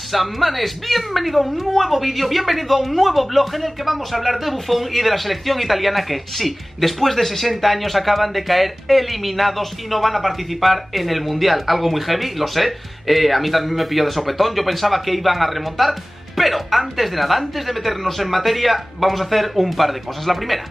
buenas, amanes, bienvenido a un nuevo vídeo, bienvenido a un nuevo vlog en el que vamos a hablar de Buffon y de la selección italiana que sí, después de 60 años acaban de caer eliminados y no van a participar en el Mundial. Algo muy heavy, lo sé, eh, a mí también me pilló de sopetón, yo pensaba que iban a remontar, pero antes de nada, antes de meternos en materia, vamos a hacer un par de cosas. La primera,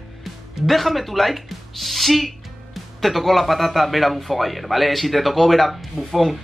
déjame tu like si te tocó la patata ver a Buffon ayer, ¿vale? Si te tocó ver a Buffon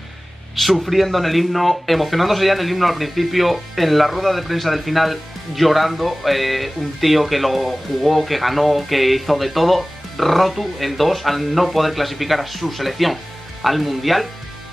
sufriendo en el himno, emocionándose ya en el himno al principio, en la rueda de prensa del final llorando, eh, un tío que lo jugó, que ganó, que hizo de todo, roto en dos al no poder clasificar a su selección al Mundial.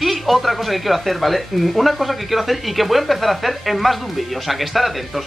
Y otra cosa que quiero hacer, ¿vale? Una cosa que quiero hacer y que voy a empezar a hacer en más de un vídeo, o sea que estar atentos.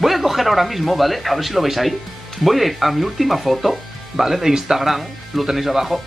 Voy a coger ahora mismo, ¿vale? A ver si lo veis ahí. Voy a ir a mi última foto, ¿vale? De Instagram, lo tenéis abajo.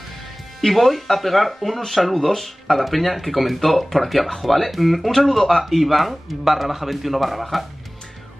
Y voy a pegar unos saludos a la peña que comentó por aquí abajo, ¿vale? Mm, un saludo a Iván, barra baja 21 barra baja.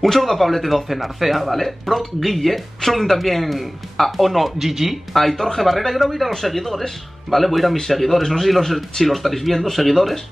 Un saludo a Pablete 12 Narcea, ¿vale? Prot Guille. Un saludo también a Ono GG, a Aitor G. Barrera. Y ahora voy a ir a los seguidores, ¿vale? Voy a ir a mis seguidores. No sé si, los, si lo estaréis viendo, seguidores.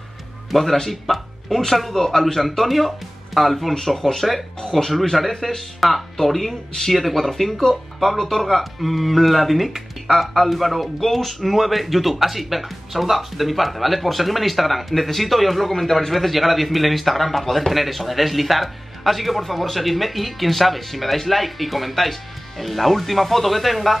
Voy a hacer así, pa. Un saludo a Luis Antonio, a Alfonso José, José Luis Areces, a Torín745, Pablo Torga Mladinic, a Álvaro Ghost 9 YouTube. Así, venga, saludaos de mi parte, ¿vale? Por seguirme en Instagram. Necesito, y os lo comenté varias veces, llegar a 10.000 en Instagram para poder tener eso de deslizar. Así que por favor seguidme y quién sabe, si me dais like y comentáis en la última foto que tenga,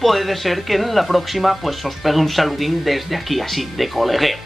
puede ser que en la próxima pues os pegue un saludín desde aquí, así, de colegueo.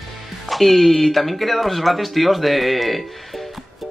Y también quería daros las gracias, tíos, de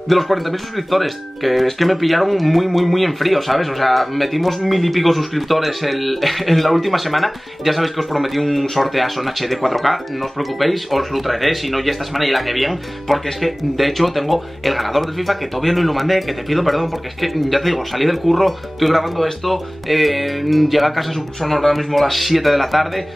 de los 40.000 suscriptores, que es que me pillaron muy, muy, muy en frío, ¿sabes? O sea, metimos mil y pico suscriptores en la última semana. Ya sabéis que os prometí un sorteazo en HD 4K, no os preocupéis, os lo traeré, si no ya esta semana y la que viene, porque es que, de hecho, tengo el ganador de FIFA que todavía no lo mandé, que te pido perdón, porque es que, ya te digo, salí del curro, estoy grabando esto, eh, llega a casa, son ahora mismo las 7 de la tarde,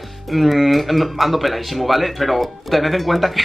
mmm, ando peladísimo, ¿vale? Pero tened en cuenta que,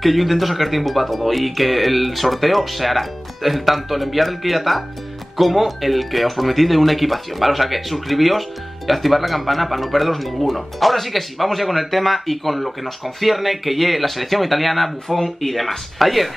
que yo intento sacar tiempo para todo y que el sorteo se hará. El, tanto el enviar el que ya está como el que os prometí de una equipación, ¿vale? O sea que suscribíos y activar la campana para no perderos ninguno. Ahora sí que sí, vamos ya con el tema y con lo que nos concierne, que llegue la selección italiana, Buffon y demás. Ayer,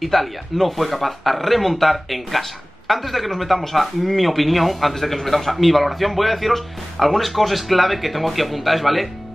Italia no fue capaz a remontar en casa. Antes de que nos metamos a mi opinión, antes de que nos metamos a mi valoración, voy a deciros algunas cosas clave que tengo aquí apuntadas, ¿vale?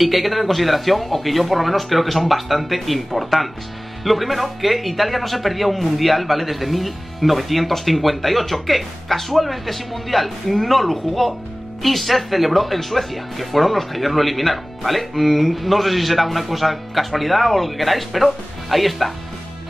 Y que hay que tener en consideración, o que yo por lo menos creo que son bastante importantes. Lo primero, que Italia no se perdía un mundial, ¿vale? Desde 1958, que casualmente ese mundial no lo jugó y se celebró en Suecia, que fueron los que ayer lo eliminaron, ¿vale? Mm, no sé si será una cosa casualidad o lo que queráis, pero ahí está.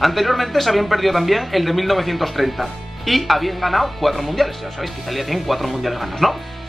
Anteriormente se habían perdido también el de 1930 y habían ganado cuatro mundiales. Ya sabéis que Italia tiene cuatro mundiales ganados, ¿no?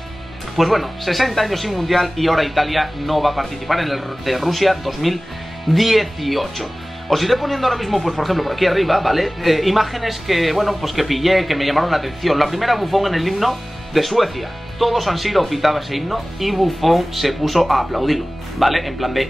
Pues bueno, 60 años sin mundial y ahora Italia no va a participar en el de Rusia 2018. Os iré poniendo ahora mismo, pues por ejemplo, por aquí arriba, ¿vale? Eh, imágenes que, bueno, pues que pillé, que me llamaron la atención. La primera, Buffon en el himno de Suecia. Todos han sido pitaba ese himno y Buffon se puso a aplaudirlo, ¿vale? En plan de...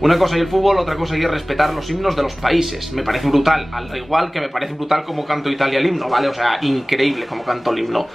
Una cosa y el fútbol, otra cosa y es respetar los himnos de los países. Me parece brutal, al igual que me parece brutal como canto Italia el himno, ¿vale? O sea, increíble como canto el himno.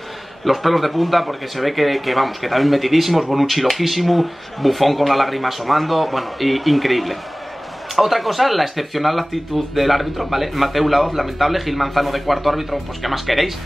Los pelos de punta porque se ve que, vamos, que también metidísimos, Bonucci loquísimo, Buffon con la lágrima asomando, bueno, y, increíble. Otra cosa, la excepcional actitud del árbitro, ¿vale? Mateo Laoz, lamentable, Gil Manzano de cuarto árbitro, pues ¿qué más queréis?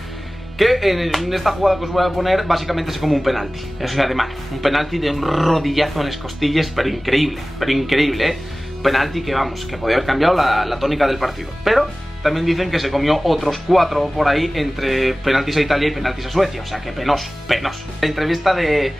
Que en esta jugada que os voy a poner básicamente es como un penalti, eso ya de un penalti de un rodillazo en las costillas, pero increíble, pero increíble, ¿eh? Penalti que vamos, que podría haber cambiado la tónica del partido, pero también dicen que se comió otros cuatro por ahí entre penaltis a Italia y penaltis a Suecia, o sea que penoso, penoso. La entrevista de,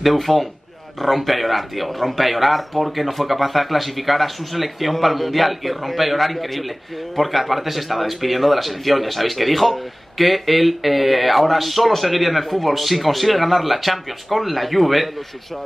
de Buffon, rompe a llorar, tío. Rompe a llorar porque no fue capaz de clasificar a su selección para el Mundial. Y rompe a llorar increíble. Porque aparte se estaba despidiendo de la selección. Ya sabéis que dijo que él eh, ahora solo seguiría en el fútbol si consigue ganar la Champions con la Juve.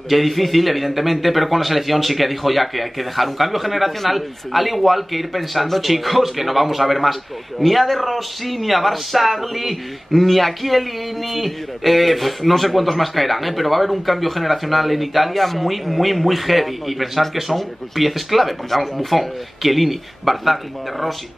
Ya es difícil, evidentemente, pero con la selección sí que dijo ya que hay que dejar un cambio generacional. Al igual que ir pensando, chicos, que no vamos a ver más ni a De Rossi, ni a Barsagli, ni a Chiellini. Eh, no sé cuántos más caerán, eh, pero va a haber un cambio generacional en Italia muy, muy, muy heavy. Y pensar que son piezas clave, porque vamos, Buffon, Chiellini, Barzagli, De Rossi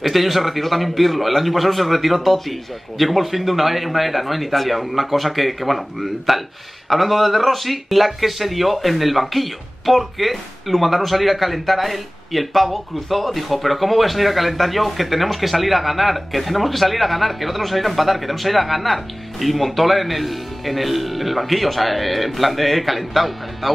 Este año se retiró también Pirlo, el año pasado se retiró Totti. Llegó como el fin de una, una era, ¿no? En Italia, una cosa que, que, bueno, tal. Hablando de De Rossi, la que se dio en el banquillo. Porque lo mandaron salir a calentar a él y el pavo cruzó, dijo, pero ¿cómo voy a salir a calentar yo? Que tenemos que salir a ganar, que tenemos que salir a ganar, que no tenemos que salir a empatar, que tenemos que salir a ganar. Y montóla en el, en el, en el banquillo, o sea, en plan de calentado, calentado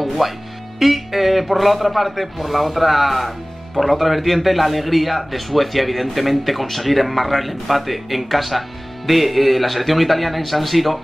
guay. Y eh, por la otra parte, por la otra por la otra vertiente, la alegría de Suecia, evidentemente, conseguir enmarrar el empate en casa de eh, la selección italiana en San Siro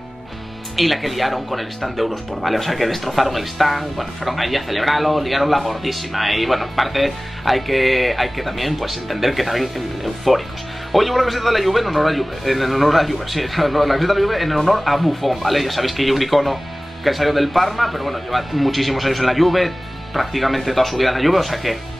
y la que liaron con el stand de Eurosport, ¿vale? O sea, que destrozaron el stand, bueno, fueron allí a celebrarlo, liaron la gordísima y, bueno, en parte hay que, hay que también, pues, entender que también eufóricos. Hoy llevo la camiseta de la Juve en honor a Juve, en honor a Juve, sí, la camiseta de la Juve en honor a Buffon, ¿vale? Ya sabéis que hay un icono que salió del Parma, pero bueno, lleva muchísimos años en la Juve, prácticamente toda su vida en la Juve, o sea que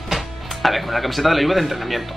con la camiseta de la lluvia de entrenamiento.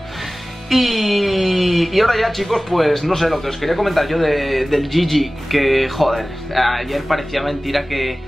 Y, ahora ya chicos, pues no sé, lo que os quería comentar yo de, del Gigi, que joder, ayer parecía mentira que,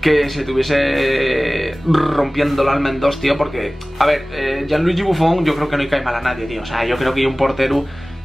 que se tuviese rompiendo el alma en dos, tío, porque, a ver, eh, Gianluigi Buffon yo creo que no le cae mal a nadie, tío, o sea, yo creo que hay un portero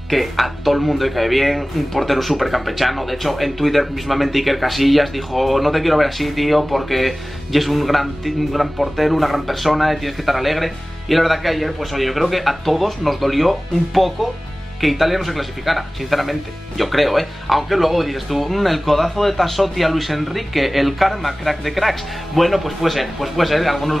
que a todo el mundo le cae bien, un portero súper campechano. De hecho, en Twitter mismamente Iker Casillas dijo, no te quiero ver así, tío, porque es un gran, un gran portero, una gran persona, y tienes que estar alegre. Y la verdad que ayer, pues oye, yo creo que a todos nos dolió un poco que Italia no se clasificara, sinceramente. Yo creo, ¿eh? Aunque luego dices tú, mm, el codazo de Tassotti a Luis Enrique, el karma, crack de cracks. Bueno, pues puede ser, pues puede ser. Algunos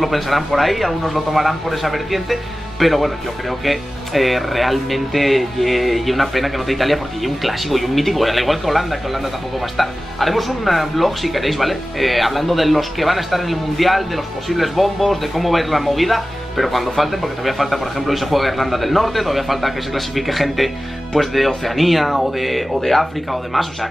lo pensarán por ahí, algunos lo tomarán por esa vertiente. Pero bueno, yo creo que eh, realmente y una pena que no te Italia porque hay un clásico y un mítico, al igual que Holanda, que Holanda tampoco va a estar. Haremos un blog si queréis, ¿vale? Eh, hablando de los que van a estar en el Mundial, de los posibles bombos, de cómo va a ir la movida pero cuando falten, porque todavía falta, por ejemplo, hoy se juega Irlanda del Norte, todavía falta que se clasifique gente pues de Oceanía o de, o de África o demás, o sea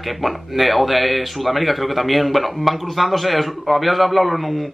que, bueno, o de Sudamérica creo que también, bueno, van cruzándose, habías hablado en un,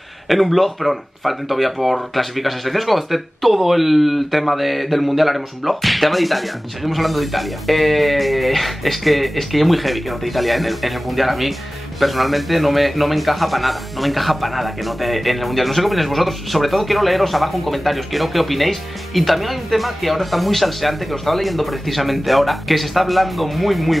en un blog, pero bueno, falten todavía por clasificarse selecciones. Cuando esté todo el tema del mundial haremos un blog. Tema de Italia, seguimos hablando de Italia. Eh, es que es que muy heavy que no te Italia en el, en el mundial a mí personalmente no me, no me encaja para nada, no me encaja para nada que no te en el Mundial. No sé qué opináis vosotros, sobre todo quiero leeros abajo en comentarios, quiero que opinéis. Y también hay un tema que ahora está muy salseante, que lo estaba leyendo precisamente ahora, que se está hablando muy muy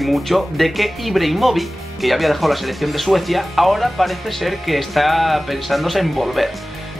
mucho de que Ibrahimovic, que ya había dejado la selección de Suecia, ahora parece ser que está pensándose en volver.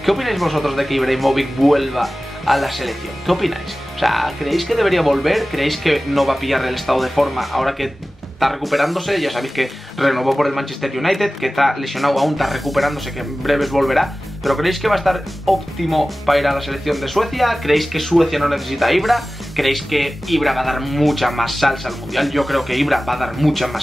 ¿Qué opináis vosotros de que Ibrahimovic vuelva a la selección? ¿Qué opináis? O sea, ¿creéis que debería volver? ¿Creéis que no va a pillar el estado de forma ahora que está recuperándose, ya sabéis que renovó por el Manchester United, que está lesionado aún, está recuperándose, que en breves volverá. Pero ¿creéis que va a estar óptimo para ir a la selección de Suecia? ¿Creéis que Suecia no necesita Ibra? ¿Creéis que Ibra va a dar mucha más salsa al Mundial? Yo creo que Ibra va a dar mucha más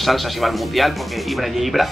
salsa si va al Mundial, porque Ibra y Ibra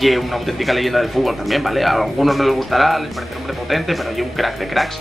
y una auténtica leyenda del fútbol también, ¿vale? A algunos no les gustará, les parece un hombre potente, pero y un crack de cracks.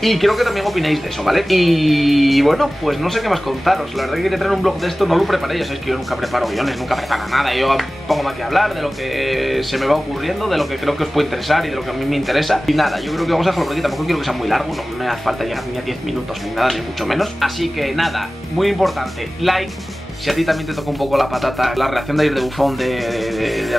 Y creo que también opinéis de eso, ¿vale? Y bueno, pues no sé qué más contaros. La verdad que quería traer un blog de esto, no lo preparé, ya sabéis que yo nunca preparo guiones, nunca preparo nada. Yo pongo aquí a hablar de lo que se me va ocurriendo, de lo que creo que os puede interesar y de lo que a mí me interesa. Y nada, yo creo que vamos a dejarlo por aquí, tampoco quiero que sea muy largo, no me hace falta llegar ni a 10 minutos ni nada, ni mucho menos. Así que nada, muy importante, like. Si a ti también te toca un poco la patata, la reacción de ir de bufón, de, de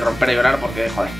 romper y llorar, porque joder,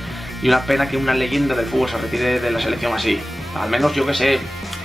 y una pena que una leyenda del fútbol se retire de la selección así. Al menos yo que sé,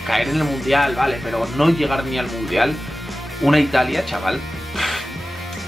caer en el mundial, vale, pero no llegar ni al mundial. Una Italia, chaval.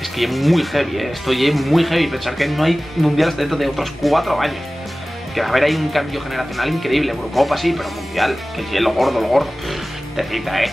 Es que es muy heavy, ¿eh? Estoy muy heavy. Pensar que no hay mundiales dentro de otros cuatro años. Que a ver, hay un cambio generacional increíble. Eurocopa sí, pero mundial. Que es lo gordo, lo gordo. Telita, ¿eh?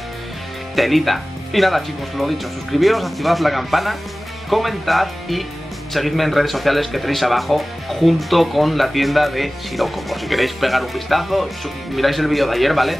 Telita. Y nada, chicos, lo dicho. Suscribiros, activad la campana, comentad y seguidme en redes sociales que tenéis abajo junto con la tienda de Siroco. Por si queréis pegar un vistazo, miráis el vídeo de ayer, ¿vale?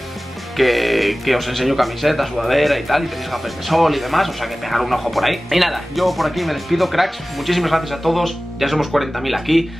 Que, os enseño camiseta, sudadera y tal, y tenéis gafas de sol y demás, o sea que pegar un ojo por ahí. Y nada, yo por aquí me despido, cracks, muchísimas gracias a todos, ya somos 40.000 aquí,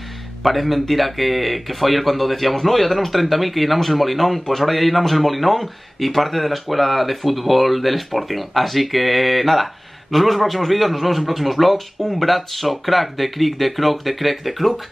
parece mentira que, fue ayer cuando decíamos, no, ya tenemos 30.000 que llenamos el Molinón, pues ahora ya llenamos el Molinón y parte de la escuela de fútbol del Sporting. Así que nada, nos vemos en próximos vídeos, nos vemos en próximos vlogs, un brazo crack de crick, de croc, de crack, de crook,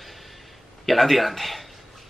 y adelante y adelante.